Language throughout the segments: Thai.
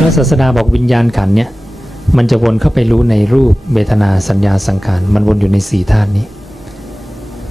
พระศาสดาบอกวิญญาณขันเนี่ยมันจะวนเข้าไปรู้ในรูปเวทนาสัญญาสังขาร มันวนอยู่ในสี่ธาตุนี้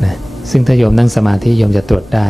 นะซึ่งถ้าโยมนั่งสมาธิโยมจะตรวจได้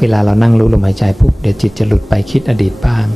เวลาเรานั่งรู้ลมหายใจปุ๊บเดี๋ยวจิตจะหลุดไปคิดอดีตบ้าง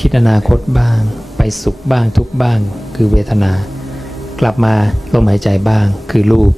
คิดอนาคตบ้าง ไปสุขบ้างทุกบ้าง คือเวทนา กลับมาลมหายใจบ้าง คือรูป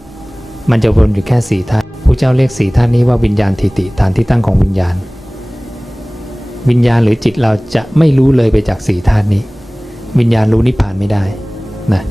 มันจะวนอยู่แค่สี่ธาตุพระเจ้าเรียกสี่ธาตุนี้ว่าวิญญาณทิติฐานที่ตั้งของวิญญาณ วิญญาณหรือจิตเราจะไม่รู้เลยไปจากสี่ธาตุนี้ วิญญาณรู้นิพพานไม่ได้นะ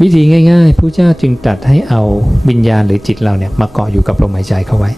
วิธีง่ายๆผู้เจ้าจึงตรัสให้เอาวิญญาณหรือจิตเราเนี่ยมาเกาะอยู่กับลมหายใจเข้าไว้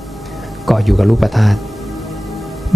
เกาะอยู่กับรูปธาตุ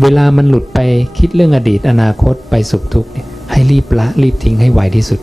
เวลามันหลุดไปคิดเรื่องอดีตอนาคตไปสุขทุกข์เนี่ยให้รีบละรีบทิ้งให้ไวที่สุด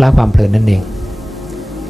ละความเพลินนั่นเอง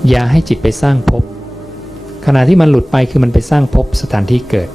อย่าให้จิตไปสร้างภพขณะที่มันหลุดไปคือมันไปสร้างภพสถานที่เกิด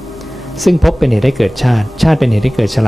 ซึ่งพบเป็นเหตุให้เกิดชาติ ชาติเป็นเหตุให้เกิดชรา